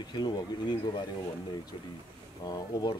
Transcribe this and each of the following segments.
बारेमा भन्नु एकचोटि ओभर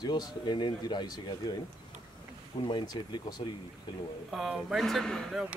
जे होस् एन्ड एन्डतिर आइसकेको थियो होइन। कुन माइन्ड सेटले कसरी खेल्नुभयो माइन्डसेट भने अब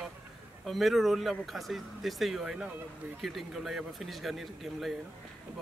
अब मेरो रोल अब खासै त्यस्तै हो होइन। अब विकेटिङको लागि अब फिनिस गर्ने गेमलाई होइन। अब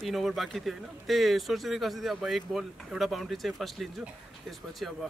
तिन ओभर बाँकी थियो होइन। त्यही सोचेर कसरी अब एक बल एउटा बााउन्ड्री चाहिँ फर्स्ट लिन्छु। त्यसपछि अब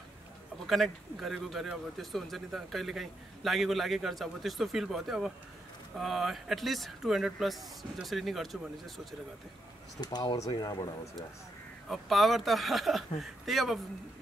अब कनेक्ट गरेको गऱ्यो। अब त्यस्तो हुन्छ नि त। कहिलेकाहीँ लागेको लागेको गर्छ अब त्यस्तो फिल भयो। थियो अब एटलिस्ट टु हन्ड्रेड प्लस जसरी नै गर्छु भन्ने चाहिँ सोचेर गर्थेँ त्यस्तो पावर चाहिँ यहाँबाट आउँछ अब पावर त त्यही अब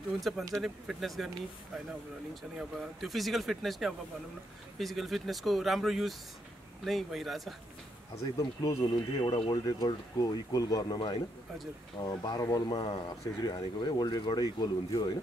हुन्छ भन्छ नि फिटनेस गर्ने होइन अब रनिङ छ नि अब त्यो फिजिकल फिटनेस नै अब भनौँ न फिजिकल फिटनेसको राम्रो युज नै भइरहेछ। आज एकदम क्लोज हुनुहुन्थ्यो एउटा वर्ल्ड रेकर्डको इक्वल गर्नमा होइन? हजुर। बाह्र बलमा सेन्चुरी हानेको भए वर्ल्ड रेकर्डै इक्वल हुन्थ्यो होइन?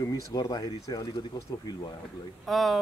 त्यो मिस गर्दाखेरि चाहिँ अलिकति कस्तो फिल भयो आफूलाई?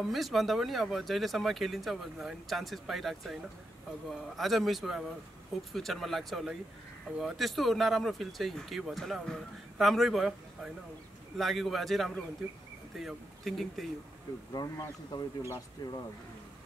मिस भन्दा पनि अब जहिलेसम्म खेलिन्छ अब चान्सेस पाइरहेको छ होइन। अब आज मिस भयो अब होप फ्युचरमा लाग्छ होला कि। अब त्यस्तो नराम्रो फिल चाहिँ केही भएको छैन अब राम्रै भयो होइन। लागेको भए अझै राम्रो हुन्थ्यो। त्यही अब थिङ्किङ त्यही हो। त्यो ग्राउन्डमा चाहिँ तपाईँ त्यो लास्ट एउटा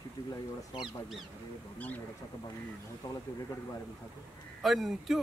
एउटा सर्ट बाजी भन्दाखेरि भनौँ न एउटा चक्का भयो तपाईँलाई त्यो रेकर्डको बारेमा थाहा थियो अनि त्यो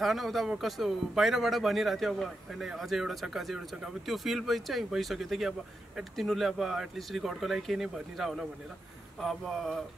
थाहा नहुँदा अब कस्तो बाहिरबाट भनिरहेको थियो अब होइन अझै एउटा छक्का अझै एउटा छक्का। अब त्यो फिल पनि चाहिँ भइसक्यो थियो कि अब एट तिनीहरूले अब एटलिस्ट रिकर्डको लागि केही नै भनिरह होला भनेर। अब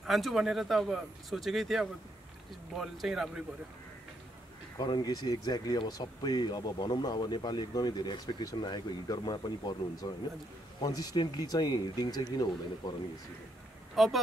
हान्छु भनेर त अब सोचेकै थिएँ अब बल चाहिँ राम्रै पऱ्यो। करण केसी एक्ज्याक्टली अब सबै अब भनौँ न अब नेपालले एकदमै धेरै एक्सपेक्टेसन राखेको हिटरमा पनि पर्नुहुन्छ होइन? कन्सिस्टेन्टली चाहिँ हिटिङ चाहिँ किन हुँदैन करण केसी? अब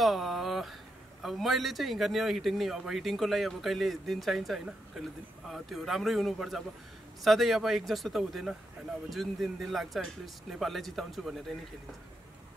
अब मैले चाहिँ गर्ने हो हिटिङ नै अब हिटिङको लागि अब कहिले दिन चाहिन्छ होइन कहिले दिन त्यो राम्रै हुनुपर्छ। अब सधैँ अब एक जस्तो त हुँदैन होइन। अब जुन दिन दिन लाग्छ एटलिस्ट नेपाललाई जिताउँछु भनेर नै खेलिन्छ।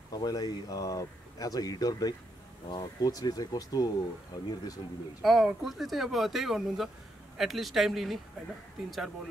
तपाईँलाई एज अ हिटर नै कोचले चाहिँ कस्तो निर्देशन दिनुहुन्छ? कोचले चाहिँ अब त्यही भन्नुहुन्छ एटलिस्ट टाइम लिने होइन। तिन चार बल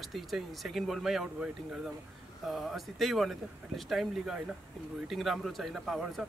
अस्ति चाहिँ सेकेन्ड बलमै आउट भयो हिटिङ गर्दामा। अँ, अस्ति त्यही भनेको थियो। एटलिस्ट टाइम लिग होइन। तिम्रो हिटिङ राम्रो छ होइन पावर छ।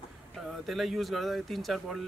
त्यसलाई युज गर्दा तिन चार बल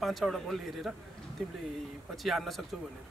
पाँच छवटा बल हेरेर तिमीले पछि हार्न सक्छौ भनेर।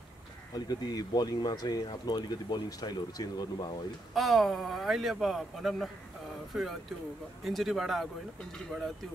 अलिकति बलिङमा चाहिँ आफ्नो अलिकति बलिङ स्टाइलहरू चेन्ज गर्नुभयो अहिले? अहिले अब भनौँ न त्यो इन्जुरीबाट आएको होइन। इन्जुरीबाट त्यो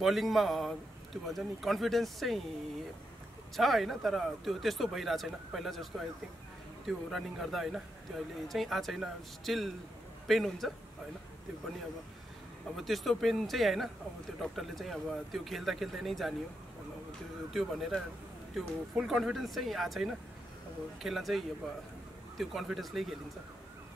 बलिङमा त्यो भन्छ नि कन्फिडेन्स चाहिँ छ होइन तर त्यो त्यस्तो भइरहेको छैन। पहिला जस्तो आई थिङ्क त्यो रनिङ गर्दा होइन त्यो अहिले चाहिँ आएको छैन। स्टिल पेन हुन्छ होइन? त्यो पनि अब अब त्यस्तो पेन चाहिँ होइन। अब त्यो डक्टरले चाहिँ अब त्यो खेल्दा खेल्दै नै जानियो अब त्यो त्यो भनेर त्यो फुल कन्फिडेन्स चाहिँ आएको छैन। अब खेल्न चाहिँ अब त्यो कन्फिडेन्सले खेलिन्छ।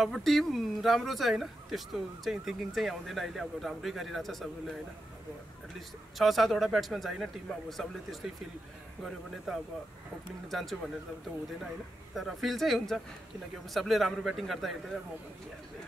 अब टिम राम्रो छ होइन त्यस्तो चाहिँ थिङ्किङ चाहिँ आउँदैन अहिले अब राम्रै गरिरहेछ सबैले होइन। अब एटलिस्ट छ सातवटा ब्याट्सम्यान छ होइन टिममा अब सबले त्यस्तै फिल गर्यो भने त अब ओपनिङ जान्छु भनेर त त्यो हुँदैन होइन। तर फिल चाहिँ हुन्छ किनकि अब सबले राम्रो ब्याटिङ गर्दा हेर्दा म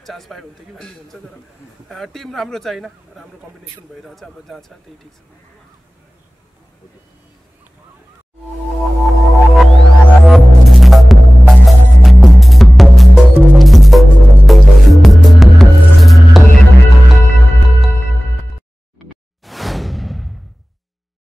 चान्स पाए हुन्थ्यो कि भन्ने हुन्छ तर टिम राम्रो छ होइन राम्रो कम्बिनेसन भइरहेछ अब जहाँ छ त्यही ठिक छ।